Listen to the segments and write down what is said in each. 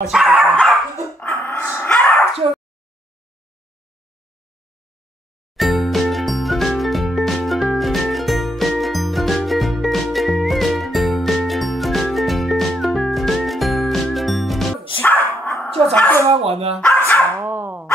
就找对方玩呢、哦，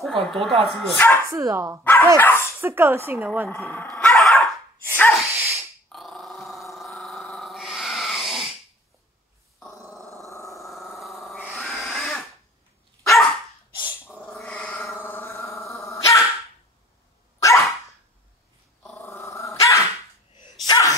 不管多大只的。是哦，所以是个性的问题。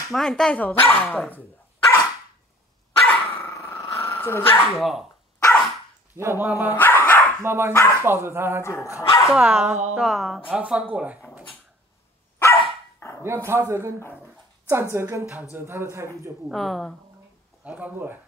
妈，你戴手套带啊？着的。这个就是哈，你看妈妈，妈妈抱着它，它就有靠，对啊，对啊，然后翻过来。你看趴着跟站着跟躺着，它的态度就不一样。嗯，然后翻过来，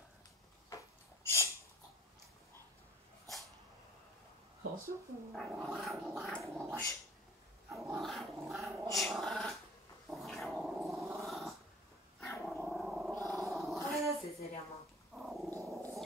好舒服。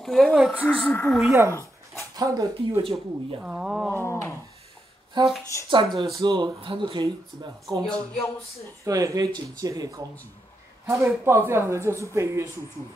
对啊，因为姿势不一样，他的地位就不一样。哦，他站着的时候，他就可以怎么样攻击？有优势。对，可以警戒，可以攻击。他被抱这样的就是被约束住了。